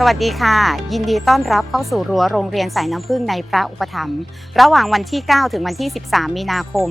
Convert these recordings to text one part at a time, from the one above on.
สวัสดีค่ะ ยินดีต้อนรับเข้าสู่รั้วโรงเรียนสายน้ำพึ่งในพระอุปถัมภ์ระหว่างวันที่ 9 ถึงวันที่ 13 มีนาคม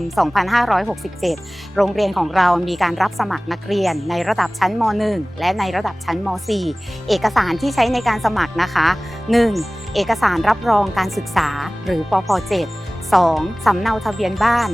2567 โรงเรียนของเรามีการรับสมัครนักเรียนในระดับชั้นม .1 และในระดับชั้นม .4 เอกสารที่ใช้ในการสมัครนะคะ 1. เอกสารรับรองการศึกษาหรือปพ 7 2. สำเนาทะเบียนบ้าน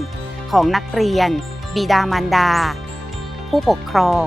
ของนักเรียน บิดามารดา ผู้ปกครอง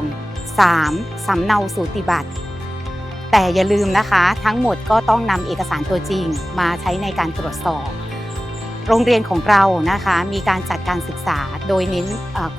3. สำเนาสูติบัตร แต่อย่าลืมนะคะ ทั้งหมดก็ต้องนำเอกสารตัวจริงมาใช้ในการตรวจสอบ โรงเรียนของเรานะคะ มีการจัดการศึกษาโดยเน้น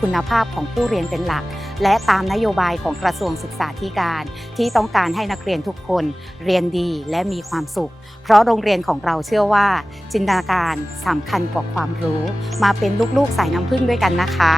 คุณภาพของผู้เรียนเป็นหลัก และตามนโยบายของกระทรวงศึกษาธิการ ที่ต้องการให้นักเรียนทุกคนเรียนดีและมีความสุข เพราะโรงเรียนของเราเชื่อว่า จินตนาการสำคัญกว่าความรู้ มาเป็นลูกๆสายน้ำพึ่งด้วยกันนะคะ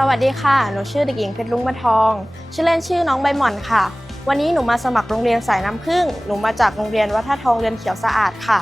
สวัสดีค่ะ หนูชื่อเด็กหญิงเพชรลุงมะทอง ชื่อเล่นชื่อน้องใบหม่อนค่ะ วันนี้หนูมาสมัครโรงเรียนสายน้ำผึ้งหนูมาจากโรงเรียนวัดท่าทองเรียนเขียวสะอาดค่ะ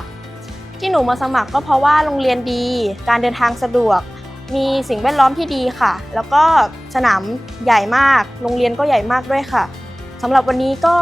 ที่หนูมาสมัครก็เพราะว่าโรงเรียนดี การเดินทางสะดวก มีสิ่งแวดล้อมที่ดีค่ะ แล้วก็สนามใหญ่มาก โรงเรียนก็ใหญ่มากด้วยค่ะสำหรับวันนี้ก็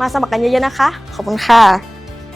มาสมัครกันเยอะๆนะคะ ขอบคุณค่ะ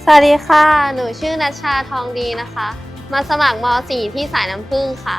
สวัสดีค่ะ หนูชื่อนัชชาทองดีนะคะ มาสมัครม .4 ที่สายน้ำผึ้งค่ะ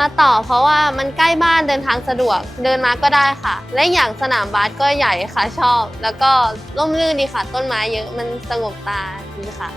มาต่อเพราะว่ามันใกล้บ้านเดินทางสะดวกเดินมาก็ได้ค่ะ และอย่างสนามบาสก็ใหญ่ค่ะชอบ แล้วก็ร่มรื่นดีค่ะ ต้นไม้เยอะมันสงบตาดีค่ะ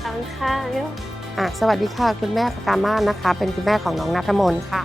ขอบคุณค่ะอะสวัสดีค่ะคุณแม่ปากามานะคะ เป็นคุณแม่ของน้องนัทมนค่ะ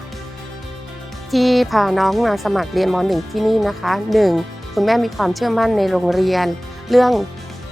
ที่พาน้องมาสมัครเรียนม .1 ที่นี่นะคะหนึ่งคุณแม่มีความเชื่อมั่นในโรงเรียน เรื่อง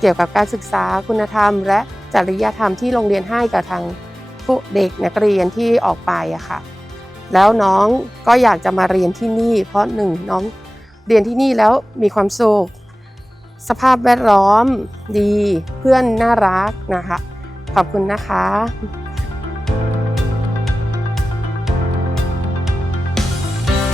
เกี่ยวกับการศึกษาคุณธรรม และจริยธรรมที่โรงเรียนให้กับทางผู้เด็กนักเรียนที่ออกไปอะค่ะ แล้วน้องก็อยากจะมาเรียนที่นี่ เพราะหนึ่งน้องเรียนที่นี่แล้วมีความสุขสภาพแวดล้อมดีเพื่อนน่ารักนะคะ ขอบคุณนะคะ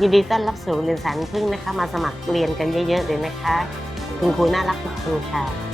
ยินดีต้อนรับสู่เรียนสารพึ่งนะคะ มาสมัครเรียนกันเยอะๆเลยนะคะ คุณครูน่ารักทุกคนค่ะ